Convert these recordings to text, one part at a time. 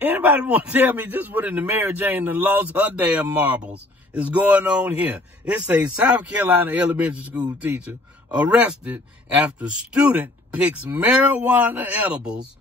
Anybody want to tell me just what in the Mary Jane that lost her damn marbles is going on here? It says South Carolina elementary school teacher arrested after student picks marijuana edibles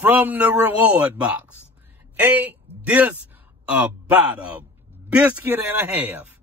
from the reward box. Ain't this about a biscuit and a half?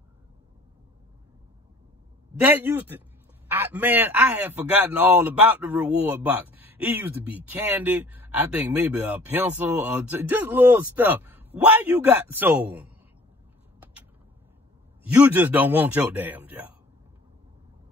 That used to, I, man, I had forgotten all about the reward box. It used to be candy. I think maybe a pencil or just little stuff. Why you got so? You just don't want your damn job.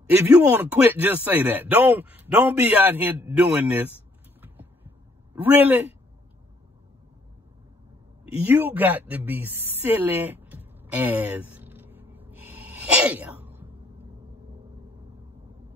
If you want to quit, just say that. Don't don't be out here doing this. Really? You got to be silly as hell.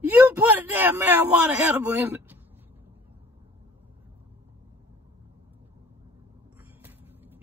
You put a damn marijuana edible in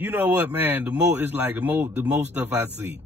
you know what, man? The more it's like the more the more stuff I see,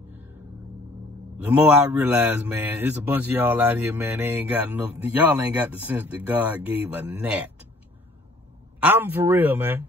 the more I realize, man, it's a bunch of y'all out here, man. They ain't got enough. Y'all ain't got the sense that God gave a gnat. I'm for real, man.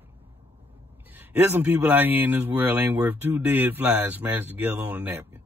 There's some people out here in this world ain't worth two dead flies smashed together on a napkin.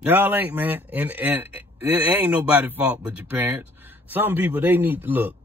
Y'all ain't, man. And and it ain't nobody fault but your parents. Some people they need to look.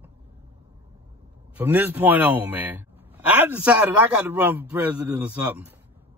From this point on, man, I decided I got to run for president or something.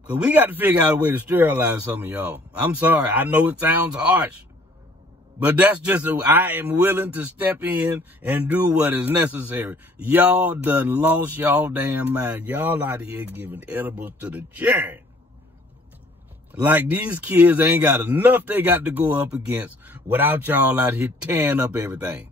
Because we got to figure out a way to sterilize some of y'all. I'm sorry. I know it sounds harsh. But that's just, a, I am willing to step in and do what is necessary. Y'all done lost y'all damn mind. Y'all out here giving edibles to the children. Like these kids ain't got enough they got to go up against without y'all out here tearing up everything.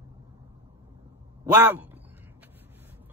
Why,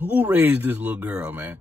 who raised this little girl, man?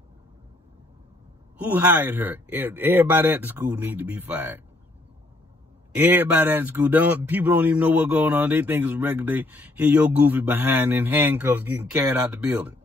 Who hired her? Everybody at the school need to be fired. Everybody at the school, don't, people don't even know what's going on. They think it's a regular day. Hear your goofy behind in handcuffs getting carried out the building.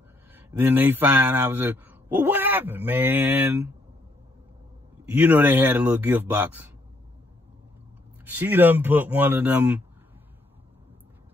Then they find out, well, what happened, man? You know they had a little gift box. She done put one of them,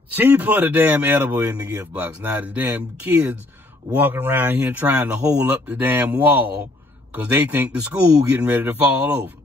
she put a damn edible in the gift box. Now the damn kids walking around here trying to hold up the damn wall because they think the school getting ready to fall over.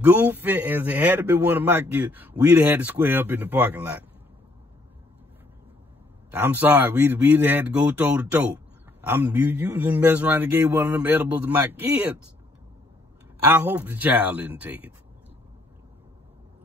Goofy as it had to be one of my kids, we'd have had to square up in the parking lot. I'm sorry, we'd, we'd have had to go toe to toe. I'm you, you didn't mess around and gave one of them edibles to my kids. I hope the child didn't take it.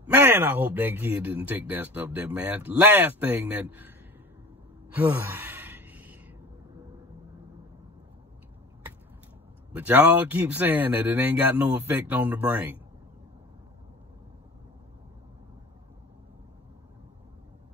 Man, I hope that kid didn't take that stuff there, man. Last thing that but y'all keep saying that it ain't got no effect on the brain.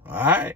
All right.